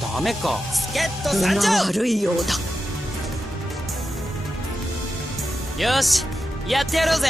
ダメか。助っ人参上。悪いようだ。よしやってやろうぜ。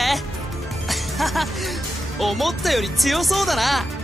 思ったより強そうだな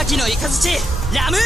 裁きの雷ラム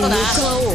がとうなお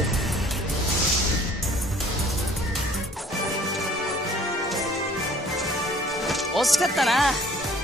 う惜しかったな。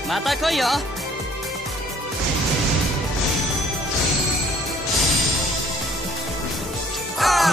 また来いよ。あ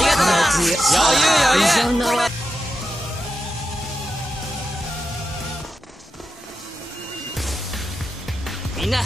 りがとうな余裕余裕。みんな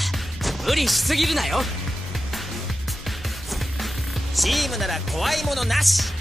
無理しすぎるなよ。チームなら怖いものなし。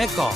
めっこ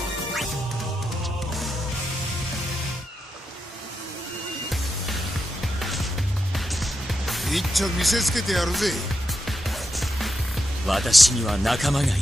いっちょ見せつけてやるぜ。私には仲間がいる。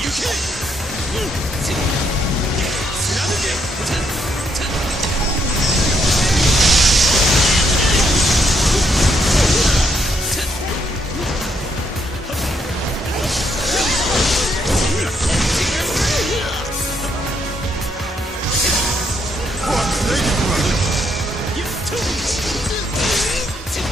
行け。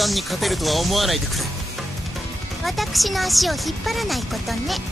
単に勝てるとは思わないでくれ。私の足を引っ張らないことね。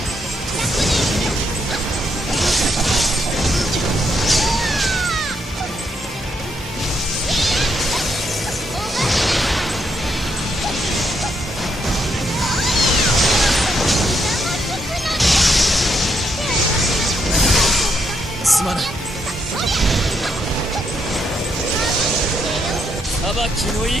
の雷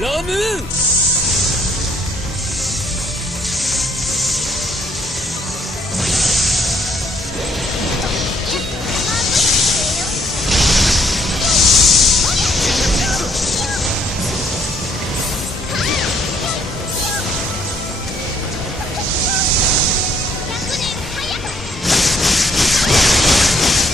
ラムーン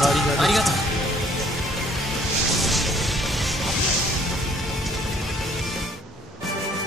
とうありがとう。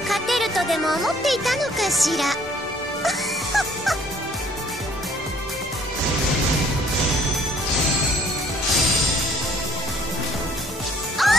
勝てるとでも思っていたのかしら？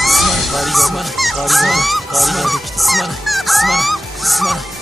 すまない。すまないすまない。すまない。すまない。すまない